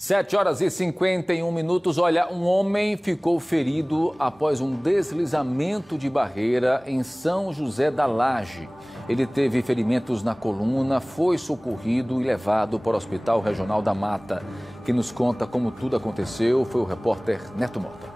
7 horas e 51 minutos. Olha, um homem ficou ferido após um deslizamento de barreira em São José da Laje. Ele teve ferimentos na coluna, foi socorrido e levado para o Hospital Regional da Mata. Quem nos conta como tudo aconteceu foi o repórter Neto Mota.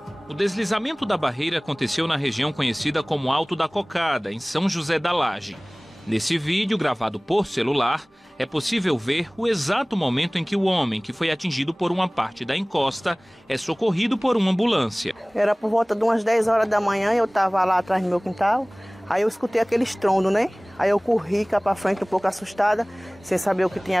O deslizamento da barreira aconteceu na região conhecida como Alto da Cocada, em São José da Laje. Nesse vídeo, gravado por celular, é possível ver o exato momento em que o homem, que foi atingido por uma parte da encosta, é socorrido por uma ambulância. Era por volta de umas 10 horas da manhã, eu estava lá atrás do meu quintal, aí eu escutei aquele estrondo, né? Aí eu corri cá para frente um pouco assustada, sem saber o que tinha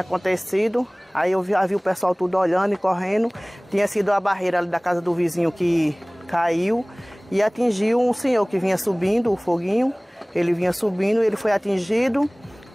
acontecido. Aí eu vi, vi o pessoal tudo olhando e correndo. Tinha sido a barreira da casa do vizinho que caiu e atingiu um senhor que vinha subindo, o foguinho. Ele vinha subindo, ele foi atingido.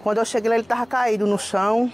Quando eu cheguei lá, ele estava caído no chão.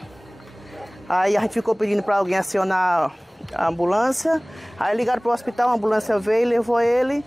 Aí a gente ficou pedindo para alguém acionar a ambulância. Aí ligaram para o hospital, a ambulância veio e levou ele.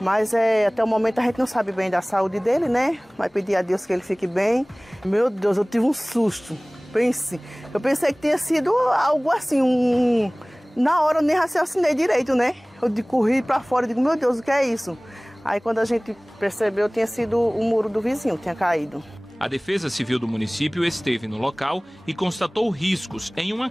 Mas é, até o momento a gente não sabe bem da saúde dele, né? Vai pedir a Deus que ele fique bem. Meu Deus, eu tive um susto. Pense. Eu pensei que tinha sido algo assim, um. Na hora eu nem raciocinei direito, né? Eu corri para fora e digo, meu Deus, o que é isso? Aí quando a gente percebeu, tinha sido o muro do vizinho, tinha caído. A Defesa Civil do município esteve no local e constatou riscos em uma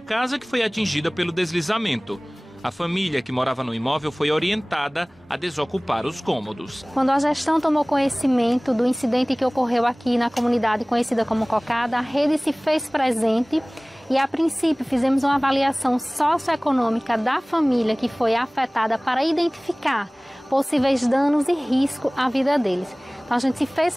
casa que foi atingida pelo deslizamento. A família que morava no imóvel foi orientada a desocupar os cômodos. Quando a gestão tomou conhecimento do incidente que ocorreu aqui na comunidade conhecida como Cocada, a rede se fez presente e, a princípio, fizemos uma avaliação socioeconômica da família que foi afetada para identificar possíveis danos e risco à vida deles. Então, a gente se fez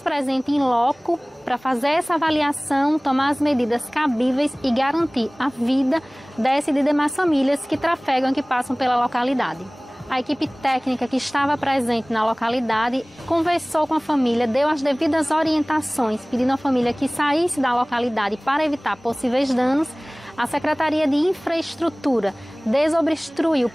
presente em loco para fazer essa avaliação, tomar as medidas cabíveis e garantir a vida dessa e de demais famílias que trafegam e que passam pela localidade. A equipe técnica que estava presente na localidade conversou com a família, deu as devidas orientações, pedindo à família que saísse da localidade para evitar possíveis danos a Secretaria de Infraestrutura desobstruiu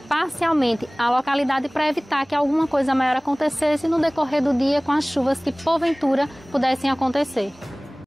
parcialmente a localidade para evitar que alguma coisa maior acontecesse no decorrer do dia com as chuvas que porventura pudessem acontecer.